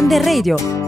Under Radio. Dai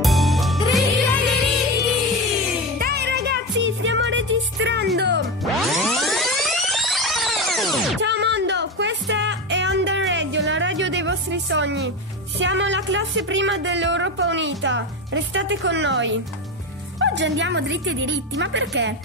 ragazzi, stiamo registrando! Ciao mondo, questa è Under Radio, la radio dei vostri sogni. Siamo la classe prima dell'Europa Unita. Restate con noi. Oggi andiamo dritti e diritti, ma perché?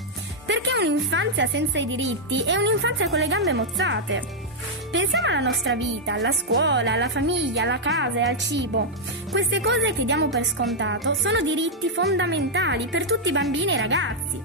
Perché un'infanzia senza i diritti è un'infanzia con le gambe mozzate. Pensiamo alla nostra vita, alla scuola, alla famiglia, alla casa e al cibo. Queste cose che diamo per scontato sono diritti fondamentali per tutti i bambini e ragazzi.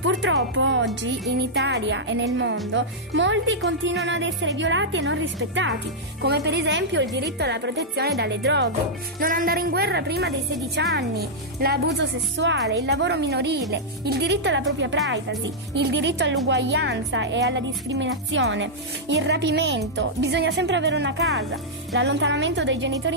Purtroppo oggi in Italia e nel mondo molti continuano ad essere violati e non rispettati, come per esempio il diritto alla protezione dalle droghe, non andare in guerra prima dei 16 anni, l'abuso sessuale, il lavoro minorile, il diritto alla propria privacy, il diritto all'uguaglianza e alla discriminazione, il rapimento, bisogna sempre avere una casa, l'allontanamento dai genitori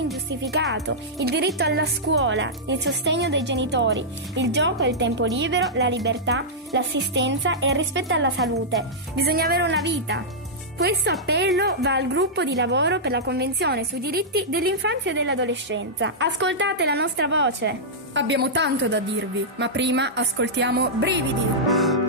ingiustificato, il diritto alla scuola, il sostegno dei genitori, il gioco e il tempo libero, la libertà, l'assistenza e il rispetto alla salute. Bisogna avere una vita. Questo appello va al gruppo di lavoro per la Convenzione sui diritti dell'infanzia e dell'adolescenza. Ascoltate la nostra voce. Abbiamo tanto da dirvi, ma prima ascoltiamo Brividi.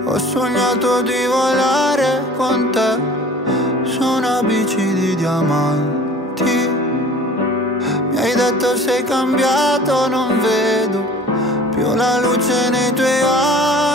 Ho sognato di volare con te su una bici di diamanti. Mi hai detto sei cambiato, non vedo più la luce nei tuoi occhi.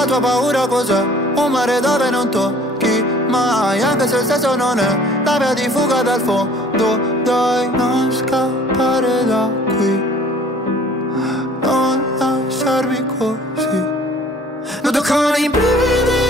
La tua paura cos'è? Un mare dove non tocchi mai, anche se il senso non è la via di fuga dal fondo. Dai, non scappare da qui, non lasciarmi così. Noto con i brividi,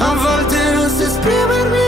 a volte non so esprimermi.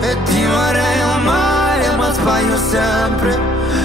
E ti vorrei amare, ma sbaglio sempre.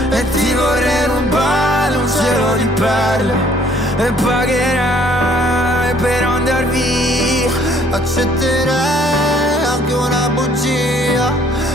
E ti vorrei rubare un cielo di perle. E pagherai per andar via. Accetterei anche una bugia.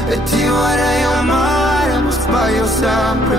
E ti vorrei amare, ma sbaglio sempre.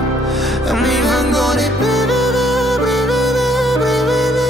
E mi vengono i brividi, brividi, brividi.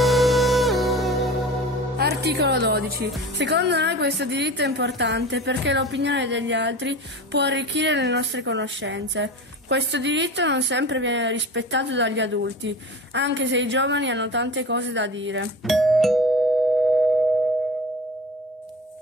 Articolo 12. Secondo noi questo diritto è importante perché l'opinione degli altri può arricchire le nostre conoscenze. Questo diritto non sempre viene rispettato dagli adulti, anche se i giovani hanno tante cose da dire.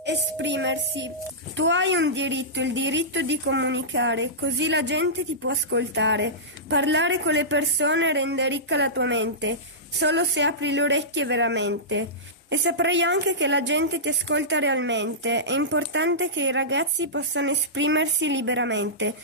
Esprimersi. Tu hai un diritto, il diritto di comunicare, così la gente ti può ascoltare. Parlare con le persone rende ricca la tua mente, solo se apri le orecchie veramente. E saprai anche che la gente ti ascolta realmente. È importante che i ragazzi possano esprimersi liberamente,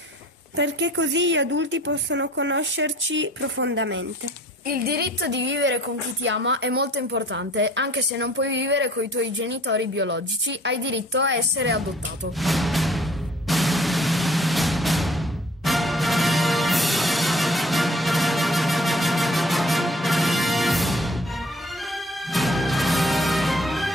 perché così gli adulti possono conoscerci profondamente. Il diritto di vivere con chi ti ama è molto importante, anche se non puoi vivere con i tuoi genitori biologici, hai diritto a essere adottato.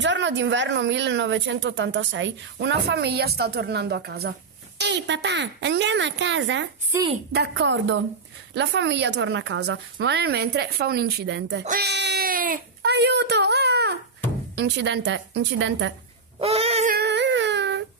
Giorno d'inverno 1986, una famiglia sta tornando a casa. Ehi papà, andiamo a casa? Sì, d'accordo. La famiglia torna a casa, ma nel mentre fa un incidente. Eh, Aiuto! Ah! Incidente, incidente.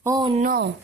Oh no.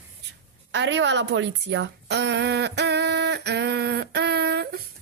Arriva la polizia. Eh, eh.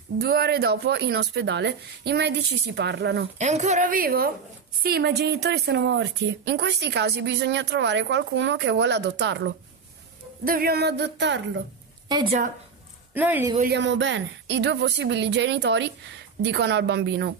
Due ore dopo, in ospedale, i medici si parlano. È ancora vivo? Sì, ma i genitori sono morti. In questi casi bisogna trovare qualcuno che vuole adottarlo. Dobbiamo adottarlo. Eh già, noi gli vogliamo bene. I due possibili genitori dicono al bambino: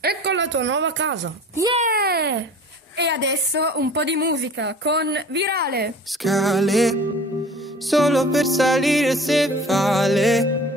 Ecco la tua nuova casa. Yeah! E adesso un po' di musica con Virale. Scale, solo per salire se vale.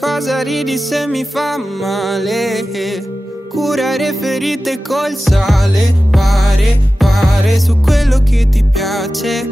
Cosa ridi se mi fa male? Curare ferite col sale. Pare, pare su quello che ti piace.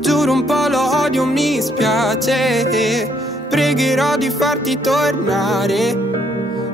Giuro un po' lo odio, mi spiace. Pregherò di farti tornare.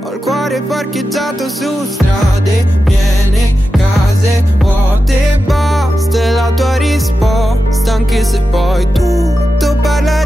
Ho il cuore parcheggiato su strade piene, case vuote, basta la tua risposta, anche se poi tutto parla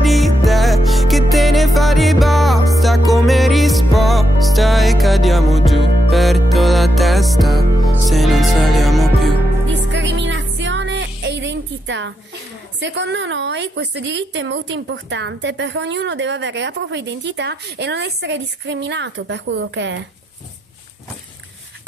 andiamo giù, perdo la testa se non saliamo più. Discriminazione e identità. Secondo noi questo diritto è molto importante perché ognuno deve avere la propria identità e non essere discriminato per quello che è.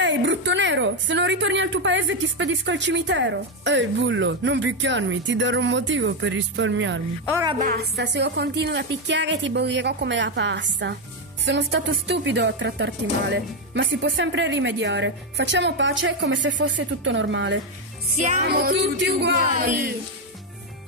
Ehi, brutto nero, se non ritorni al tuo paese ti spedisco al cimitero. Ehi, bullo, non picchiarmi, ti darò un motivo per risparmiarmi. Ora basta, se lo continui a picchiare ti bollirò come la pasta. Sono stato stupido a trattarti male, ma si può sempre rimediare. Facciamo pace come se fosse tutto normale. Siamo tutti uguali!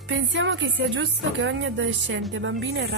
Pensiamo che sia giusto che ogni adolescente, bambino e,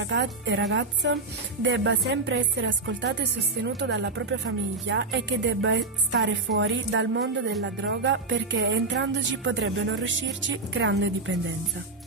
e ragazzo debba sempre essere ascoltato e sostenuto dalla propria famiglia e che debba stare fuori dal mondo della droga perché entrandoci potrebbe non riuscirci creando dipendenza.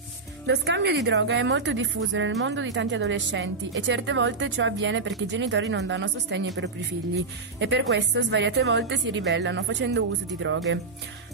Lo scambio di droga è molto diffuso nel mondo di tanti adolescenti e certe volte ciò avviene perché i genitori non danno sostegno ai propri figli e per questo svariate volte si ribellano facendo uso di droghe.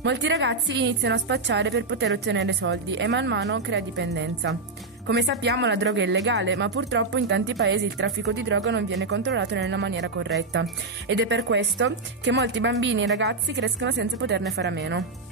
Molti ragazzi iniziano a spacciare per poter ottenere soldi e man mano crea dipendenza. Come sappiamo la droga è illegale, ma purtroppo in tanti paesi il traffico di droga non viene controllato nella maniera corretta ed è per questo che molti bambini e ragazzi crescono senza poterne fare a meno.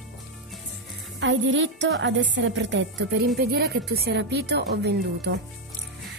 Hai diritto ad essere protetto per impedire che tu sia rapito o venduto.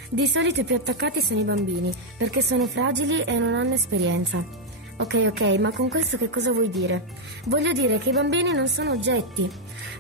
Di solito i più attaccati sono i bambini, perché sono fragili e non hanno esperienza. Ok, ok, ma con questo che cosa vuoi dire? Voglio dire che i bambini non sono oggetti.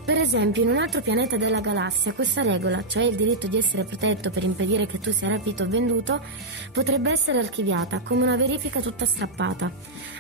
Per esempio, in un altro pianeta della galassia, questa regola, cioè il diritto di essere protetto per impedire che tu sia rapito o venduto, potrebbe essere archiviata come una verifica tutta strappata.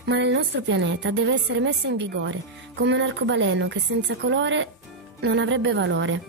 Ma nel nostro pianeta deve essere messa in vigore, come un arcobaleno che senza colore non avrebbe valore.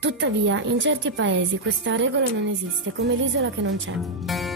Tuttavia, in certi paesi questa regola non esiste, come l'isola che non c'è.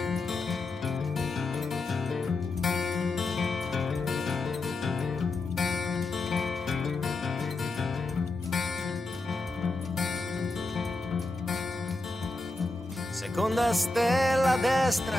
Seconda stella a destra,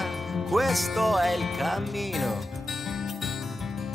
questo è il cammino.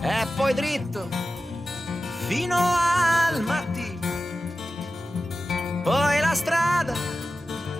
E poi dritto fino al mattino. Poi la strada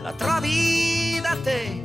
la trovi da te.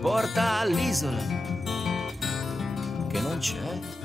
Porta all'isola che non c'è.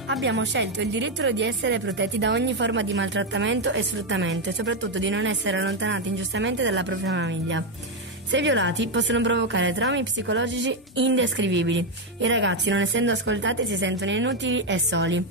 Abbiamo scelto il diritto di essere protetti da ogni forma di maltrattamento e sfruttamento e soprattutto di non essere allontanati ingiustamente dalla propria famiglia. Se violati possono provocare traumi psicologici indescrivibili. I ragazzi, non essendo ascoltati, si sentono inutili e soli.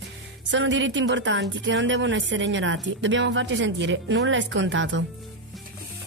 Sono diritti importanti che non devono essere ignorati. Dobbiamo farci sentire, nulla è scontato.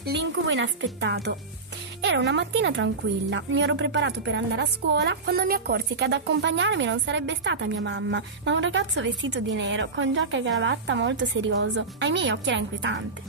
L'incubo inaspettato. Era una mattina tranquilla, mi ero preparato per andare a scuola quando mi accorsi che ad accompagnarmi non sarebbe stata mia mamma, ma un ragazzo vestito di nero, con giacca e cravatta molto serioso. Ai miei occhi era inquietante.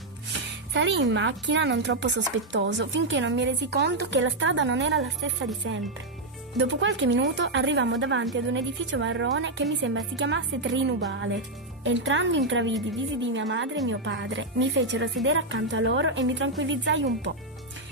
Salì in macchina non troppo sospettoso finché non mi resi conto che la strada non era la stessa di sempre. Dopo qualche minuto arrivammo davanti ad un edificio marrone che mi sembra si chiamasse Trinubale. Entrando intravidi i visi di mia madre e mio padre, mi fecero sedere accanto a loro e mi tranquillizzai un po'.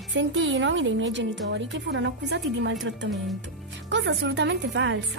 Sentii i nomi dei miei genitori che furono accusati di maltrattamento, cosa assolutamente falsa.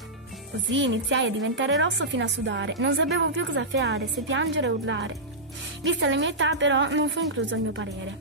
Così iniziai a diventare rosso fino a sudare, non sapevo più cosa fare, se piangere o urlare. Vista la mia età, però, non fu incluso il mio parere.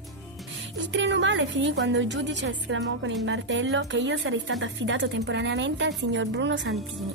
Il trinubale finì quando il giudice esclamò con il martello che io sarei stato affidato temporaneamente al signor Bruno Santini.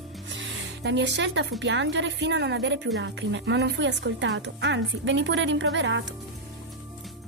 La mia scelta fu piangere fino a non avere più lacrime, ma non fui ascoltato, anzi, venni pure rimproverato.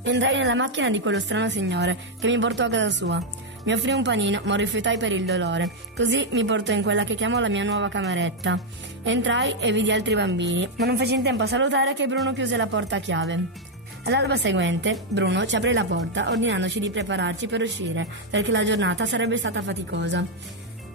Entrai nella macchina di quello strano signore che mi portò a casa sua. Mi offrì un panino, ma rifiutai per il dolore. Così mi portò in quella che chiamo la mia nuova cameretta. Entrai e vidi altri bambini, ma non feci in tempo a salutare che Bruno chiuse la porta a chiave. All'alba seguente, Bruno ci aprì la porta, ordinandoci di prepararci per uscire, perché la giornata sarebbe stata faticosa,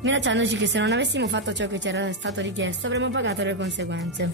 minacciandoci che se non avessimo fatto ciò che ci era stato richiesto avremmo pagato le conseguenze.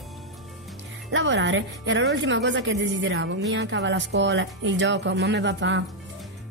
Lavorare era l'ultima cosa che desideravo, mi mancava la scuola, il gioco, mamma e papà.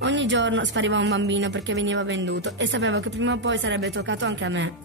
Ogni giorno spariva un bambino perché veniva venduto e sapevo che prima o poi sarebbe toccato anche a me.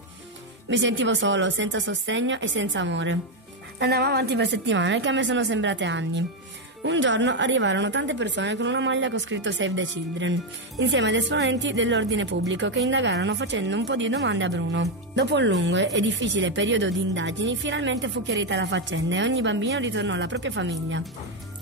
Mi sentivo solo, senza sostegno e senza amore. Andavo avanti per settimane che a me sono sembrate anni. Un giorno arrivarono tante persone con una maglia con scritto Save the Children, insieme ad esponenti dell'ordine pubblico che indagarono facendo un po' di domande a Bruno. Dopo un lungo e difficile periodo di indagini, finalmente fu chiarita la faccenda e ogni bambino ritornò alla propria famiglia.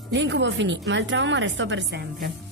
L'incubo finì, ma il trauma restò per sempre.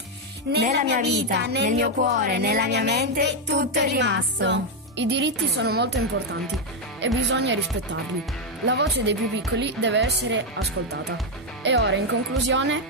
Nella mia vita, nel mio cuore, nella mia mente, tutto è rimasto. I diritti sono molto importanti e bisogna rispettarli. La voce dei più piccoli deve essere ascoltata E ora, in conclusione,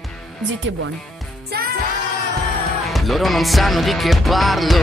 zitti e buoni. Loro non sanno di che parlo.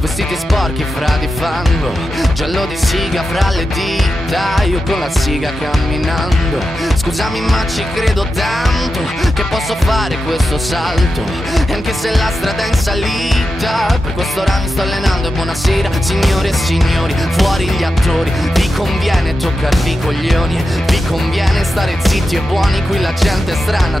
Vestiti sporchi fra di fango. Giallo di siga fra le dita. Io con la siga camminando. Scusami ma ci credo tanto Che posso fare questo salto. E anche se la strada è in salita Per quest'ora mi sto allenando. E buonasera Signore e signori, fuori gli attori. Vi conviene toccarvi i coglioni. Vi conviene stare zitti e buoni Qui la gente è strana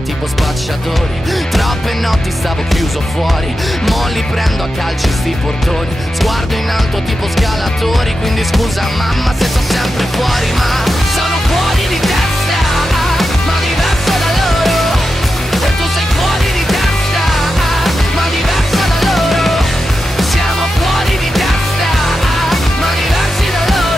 tipo spacciatori. Troppe notti stavo chiuso fuori Molli prendo a calci sti portoni. Sguardo in alto tipo scalatori Quindi scusa mamma se sto sempre fuori ma sono